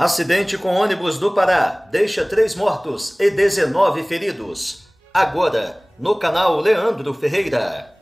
Acidente com ônibus do Pará deixa três mortos e 19 feridos. Agora, no canal Leandro Ferreira.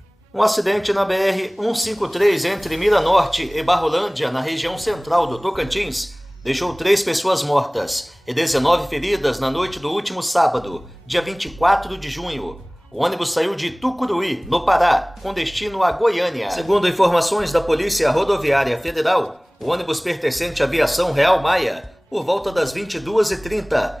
Um acidente na BR-153 entre Mira Norte e Barrolândia, na região central do Tocantins, deixou três pessoas mortas e 19 feridas na noite do último sábado, dia 24 de junho. O ônibus saiu de Tucuruí, no Pará, com destino a Goiânia. Segundo informações da Polícia Rodoviária Federal, o ônibus pertencente à Aviação Real Maia, por volta das 22h30,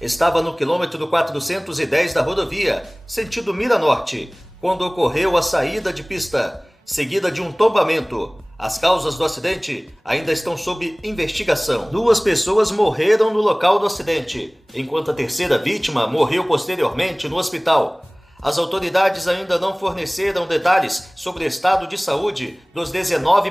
estava no quilômetro 410 da rodovia, sentido Mira Norte, quando ocorreu a saída de pista, seguida de um tombamento. As causas do acidente ainda estão sob investigação. Duas pessoas morreram no local do acidente, enquanto a terceira vítima morreu posteriormente no hospital. As autoridades ainda não forneceram detalhes sobre o estado de saúde dos 19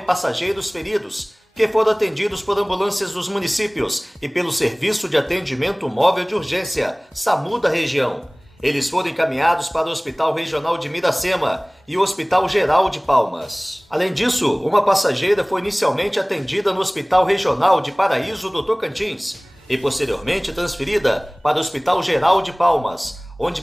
passageiros feridos que foram atendidos por ambulâncias dos municípios e pelo Serviço de Atendimento Móvel de Urgência, SAMU da região. Eles foram encaminhados para o Hospital Regional de Miracema e o Hospital Geral de Palmas. Além disso, uma passageira foi inicialmente atendida no Hospital Regional de Paraíso do Tocantins e posteriormente transferida para o Hospital Geral de Palmas, onde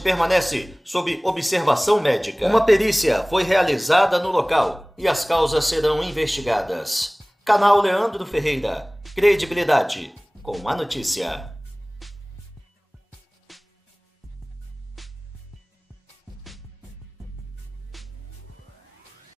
permanece sob observação médica. Uma perícia foi realizada no local e as causas serão investigadas. Canal Leandro Ferreira. Credibilidade com a notícia.